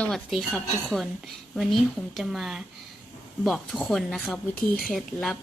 สวัสดีครับทุกคน วันนี้ผมจะมาบอกทุกคนนะครับ วิธีเคล็ดลับ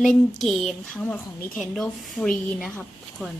เล่นเกมทั้งหมดของ Nintendo ฟรีนะครับทุกคน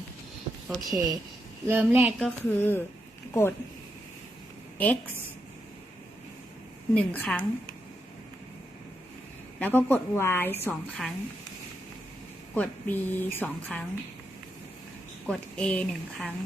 โอเค เริ่มแรกก็คือกด X หนึ่งครั้ง แล้วก็กด Y สองครั้ง กด B สองครั้ง กด A หนึ่งครั้ง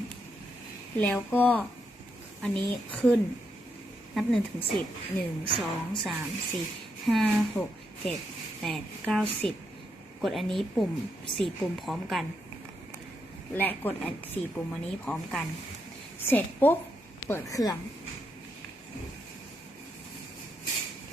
แล้วก็อันนี้ขึ้น นับหนึ่งถึงสิบหนึ่งสองสามสี่ห้าหกเจ็ดแปดเก้าสิบกดอันนี้ปุ่มสี่ปุ่มพร้อมกัน และกดอันสี่ปุ่มอันนี้พร้อมกัน เสร็จปุ๊บเปิดเครื่อง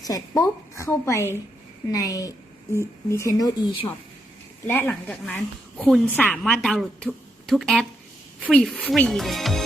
เสร็จปุ๊บเข้าไปใน Nintendo eShop และหลังจากนั้นคุณสามารถดาวน์โหลดทุกทุกแอปฟรีฟรีๆเลย